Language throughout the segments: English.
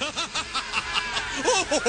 oh,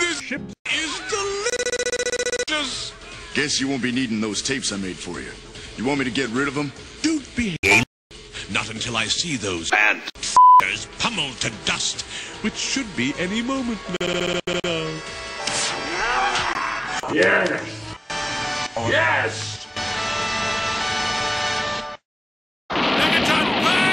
this ship is delicious. Guess you won't be needing those tapes I made for you. You want me to get rid of them? Don't be Not until I see those And f***ers pummeled to dust, which should be any moment now. yes. Yes.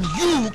Hey, you.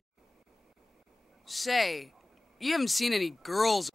Say, you haven't seen any girls.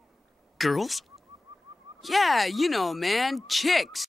Girls? Yeah, you know, man, chicks.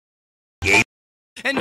And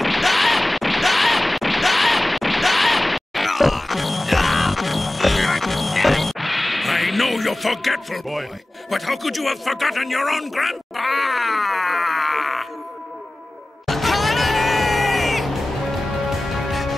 I know you're forgetful, boy, but how could you have forgotten your own grandpa?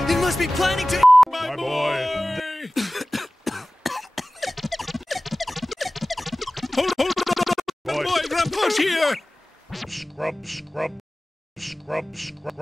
he must be planning to. My boy. Boy. Here. Scrub, scrub, scrub, scrub.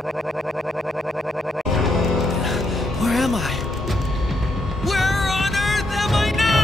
Where am I? Where on earth am I now?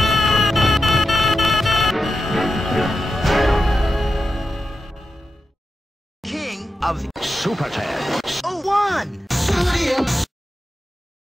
king of the Super Ted. Oh, one!